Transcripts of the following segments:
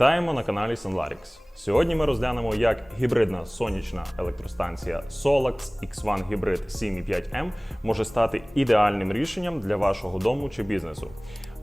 Вітаємо на каналі Sunlarix. Сьогодні ми розглянемо, як гібридна сонячна електростанція Solax X1 Hybrid 7.5M може стати ідеальним рішенням для вашого дому чи бізнесу.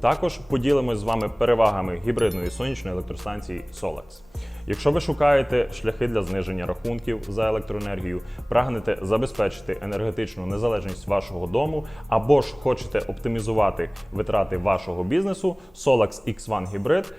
Також поділимось з вами перевагами гібридної сонячної електростанції Solax. Якщо ви шукаєте шляхи для зниження рахунків за електроенергію, прагнете забезпечити енергетичну незалежність вашого дому або ж хочете оптимізувати витрати вашого бізнесу, Solax X1 Hybrid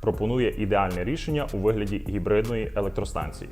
пропонує ідеальне рішення у вигляді гібридної електростанції.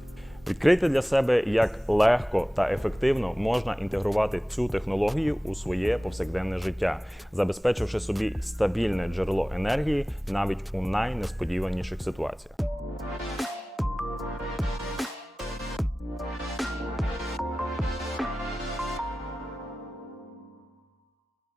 Відкрити для себе, як легко та ефективно можна інтегрувати цю технологію у своє повсякденне життя, забезпечивши собі стабільне джерело енергії навіть у найнесподіваніших ситуаціях.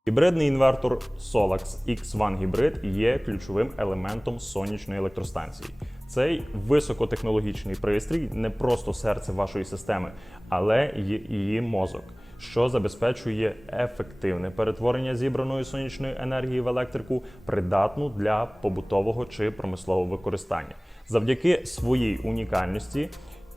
Гібридний інвертор Solax X1 Hybrid є ключовим елементом сонячної електростанції. Цей високотехнологічний пристрій не просто серце вашої системи, але й її мозок, що забезпечує ефективне перетворення зібраної сонячної енергії в електрику, придатну для побутового чи промислового використання. Завдяки своїй унікальності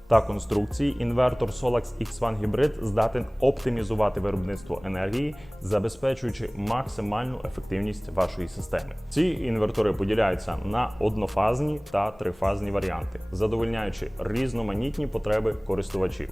та конструкції інвертор Solax X1 Hybrid здатен оптимізувати виробництво енергії, забезпечуючи максимальну ефективність вашої системи. Ці інвертори поділяються на однофазні та трифазні варіанти, задовольняючи різноманітні потреби користувачів.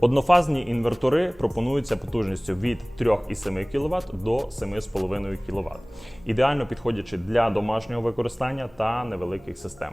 Однофазні інвертори пропонуються потужністю від 3,7 кВт до 7,5 кВт, ідеально підходячи для домашнього використання та невеликих систем.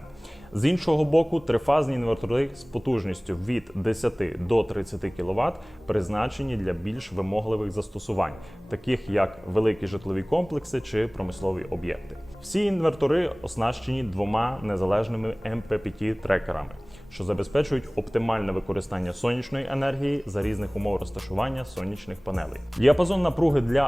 З іншого боку, трифазні інвертори з потужністю від 10 до 30 кВт призначені для більш вимогливих застосувань, таких як великі житлові комплекси чи промислові об'єкти. Всі інвертори оснащені двома незалежними MPPT трекерами що забезпечують оптимальне використання сонячної енергії за різних умов розташування сонячних панелей. Діапазон напруги для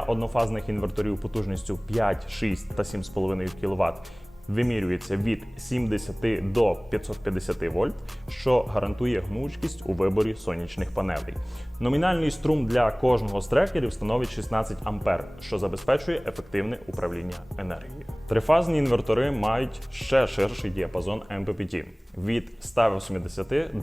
однофазних інверторів потужністю 5, 6 та 7,5 кВт вимірюється від 70 до 550 вольт, що гарантує гнучкість у виборі сонячних панелей. Номінальний струм для кожного з трекерів становить 16 А, що забезпечує ефективне управління енергією. Трифазні інвертори мають ще ширший діапазон MPPT від 180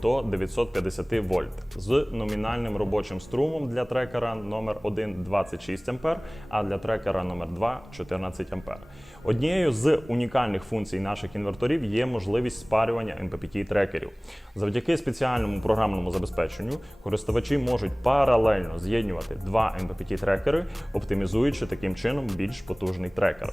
до 950 вольт з номінальним робочим струмом для трекера номер 1 26 А, а для трекера номер 2 14 А. Однією з унікальних функцій наших інверторів є можливість спарювання MPPT трекерів. Завдяки спеціальному програмному забезпеченню користувачі можуть паралельно з'єднувати два MPPT трекери, оптимізуючи таким чином більш потужний трекер.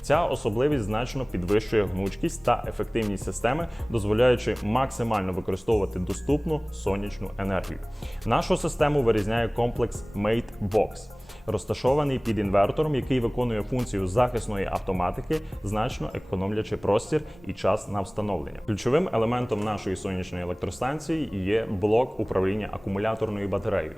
Ця особливість значно підвищує гнучкість та ефективність системи, дозволяючи максимально використовувати доступну сонячну енергію. Нашу систему вирізняє комплекс Mate Box розташований під інвертором, який виконує функцію захисної автоматики, значно економлячи простір і час на встановлення. Ключовим елементом нашої сонячної електростанції є блок управління акумуляторною батареєю,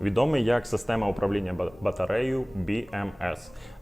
відомий як система управління батареєю BMS.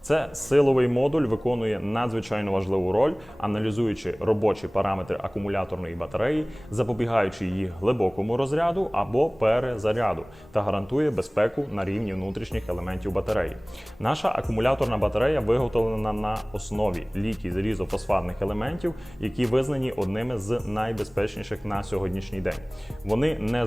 Це силовий модуль виконує надзвичайно важливу роль, аналізуючи робочі параметри акумуляторної батареї, запобігаючи її глибокому розряду або перезаряду та гарантує безпеку на рівні внутрішніх елементів батареї. Наша акумуляторна батарея виготовлена на основі літій залізофосфатних елементів, які визнані одними з найбезпечніших на сьогоднішній день. Вони не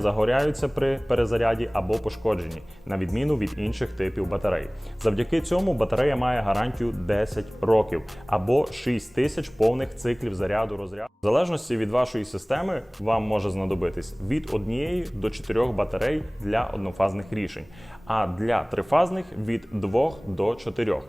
загоряються при перезаряді або пошкодженні, на відміну від інших типів батарей. Завдяки цьому батарея має гарантію 10 років або 6 тисяч повних циклів заряду розряду. В залежності від вашої системи вам може знадобитись від однієї до чотирьох батарей для однофазних рішень, а для трифазних від 2 до 4.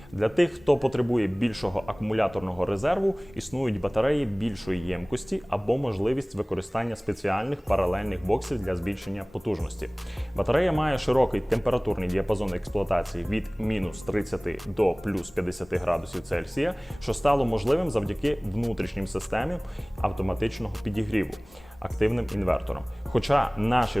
Для тих, хто потребує більшого акумуляторного резерву, існують батареї більшої ємкості або можливість використання спеціальних паралельних боксів для збільшення потужності. Батарея має широкий температурний діапазон експлуатації від мінус 30 до плюс 50 градусів Цельсія, що стало можливим завдяки внутрішнім системам автоматичного підігріву активним інвертором. Хоча наші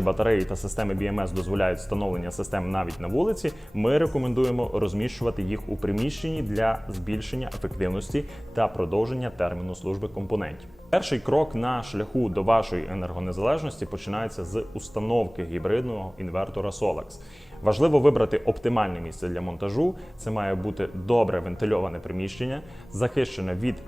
батареї та системи BMS дозволяють встановлення систем навіть на вулиці, ми рекомендуємо розміщувати їх у приміщенні для збільшення ефективності та продовження терміну служби компонентів. Перший крок на шляху до вашої енергонезалежності починається з установки гібридного інвертора Solax. Важливо вибрати оптимальне місце для монтажу. Це має бути добре вентильоване приміщення, захищене від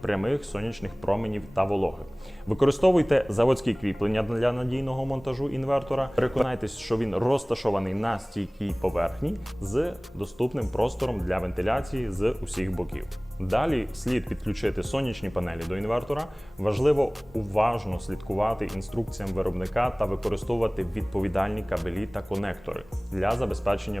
прямих сонячних променів та вологи. Використовуйте заводські кріплення для надійного монтажу інвертора. Переконайтесь, що він розташований на стійкій поверхні з доступним простором для вентиляції з усіх боків. Далі слід підключити сонячні панелі до інвертора. Важливо уважно слідкувати інструкціям виробника та використовувати відповідальні кабелі та конектори для забезпечення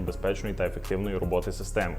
безпечної та ефективної роботи системи.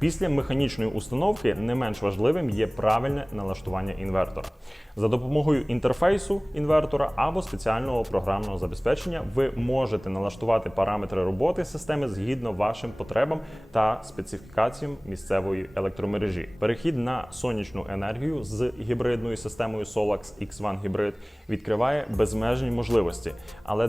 Після механічної установки не менш важливим є правильне налаштування інвертора. За допомогою інтерфейсу інвертора або спеціального програмного забезпечення ви можете налаштувати параметри роботи системи згідно вашим потребам та специфікаціям місцевої електромережі. Перехід на сонячну енергію з гібридною системою Solax X1 Hybrid відкриває безмежні можливості. Але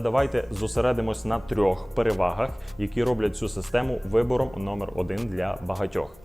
давайте зосередимось на трьох перевагах, які роблять цю систему вибором номер один для багатьох.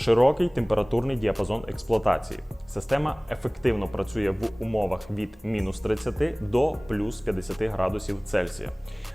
Широкий температурний діапазон експлуатації. Система ефективно працює в умовах від мінус 30 до плюс 50 градусів Цельсія,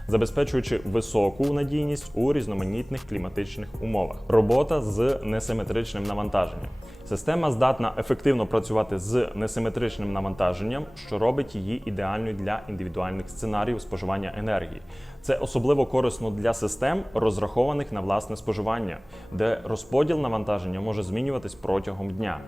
забезпечуючи високу надійність у різноманітних кліматичних умовах. Робота з несиметричним навантаженням. Система здатна ефективно працювати з несиметричним навантаженням, що робить її ідеальною для індивідуальних сценаріїв споживання енергії. Це особливо корисно для систем, розрахованих на власне споживання, де розподіл навантаження може змінюватись протягом дня.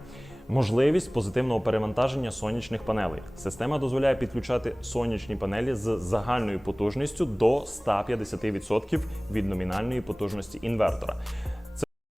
Можливість позитивного перевантаження сонячних панелей. Система дозволяє підключати сонячні панелі з загальною потужністю до 150% від номінальної потужності інвертора.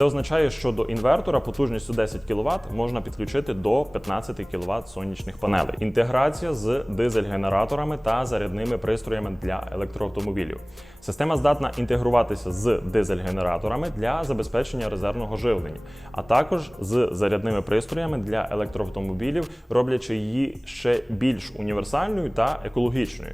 Це означає, що до інвертора потужністю 10 кВт можна підключити до 15 кВт сонячних панелей. Інтеграція з дизель-генераторами та зарядними пристроями для електроавтомобілів. Система здатна інтегруватися з дизель-генераторами для забезпечення резервного живлення, а також з зарядними пристроями для електроавтомобілів, роблячи її ще більш універсальною та екологічною.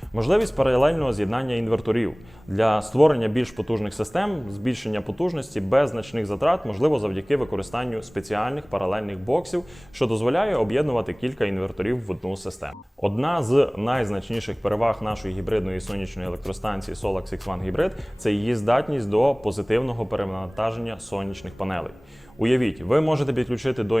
Можливість паралельного з'єднання інверторів для створення більш потужних систем, збільшення потужності без значних затрат можливо завдяки використанню спеціальних паралельних боксів, що дозволяє об'єднувати кілька інверторів в одну систему. Одна з найзначніших переваг нашої гібридної сонячної електростанції Solax X1 Hybrid – це її здатність до позитивного перевантаження сонячних панелей. Уявіть, ви можете підключити до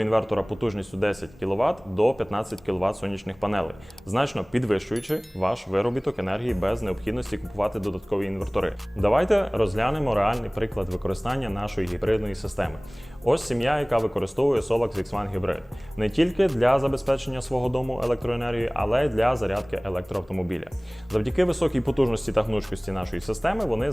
інвертора потужністю 10 кВт до 15 кВт сонячних панелей, значно підвищуючи ваш виробіток енергії без необхідності купувати додаткові інвертори. Давайте розглянемо реальний приклад використання нашої гібридної системи. Ось сім'я, яка використовує Solax X1 Hybrid не тільки для забезпечення свого дому електроенергією, але й для зарядки електроавтомобіля. Завдяки високій потужності та гнучкості нашої системи вони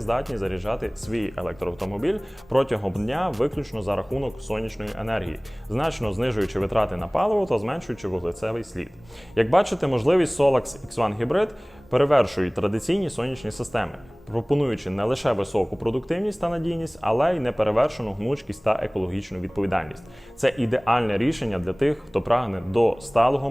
здатні заряджати свій електроавтомобіль протягом дня виключно за рахунок сонячної енергії, значно знижуючи витрати на паливо та зменшуючи вуглецевий слід. Як бачите, можливість Solax X1 Hybrid перевершують традиційні сонячні системи, пропонуючи не лише високу продуктивність та надійність, але й неперевершену гнучкість та екологічну відповідальність. Це ідеальне рішення для тих, хто прагне до сталого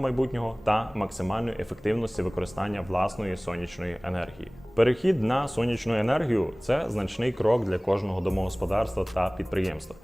майбутнього та максимальної ефективності використання власної сонячної енергії. Перехід на сонячну енергію це значний крок для кожного домогосподарства та підприємства.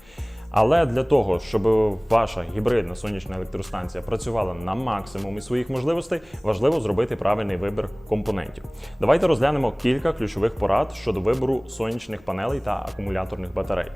Але для того, щоб ваша гібридна сонячна електростанція працювала на максимумі своїх можливостей, важливо зробити правильний вибір компонентів. Давайте розглянемо кілька ключових порад щодо вибору сонячних панелей та акумуляторних батарей.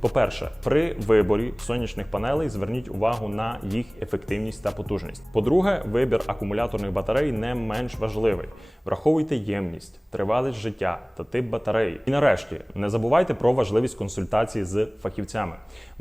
По-перше, при виборі сонячних панелей зверніть увагу на їх ефективність та потужність. По-друге, вибір акумуляторних батарей не менш важливий. Враховуйте ємність, тривалість життя та тип батареї. І нарешті не забувайте про важливість консультації з фахівцями.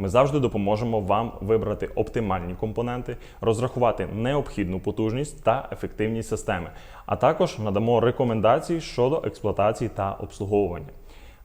Ми завжди допоможемо вам вибрати оптимальні компоненти, розрахувати необхідну потужність та ефективність системи, а також надамо рекомендації щодо експлуатації та обслуговування.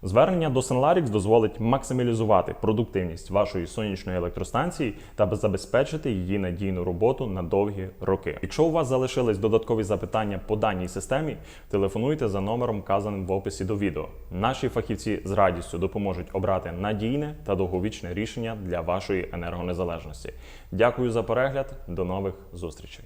Звернення до Sunlarix дозволить максималізувати продуктивність вашої сонячної електростанції та забезпечити її надійну роботу на довгі роки. Якщо у вас залишились додаткові запитання по даній системі, телефонуйте за номером, вказаним в описі до відео. Наші фахівці з радістю допоможуть обрати надійне та довговічне рішення для вашої енергонезалежності. Дякую за перегляд, до нових зустрічей.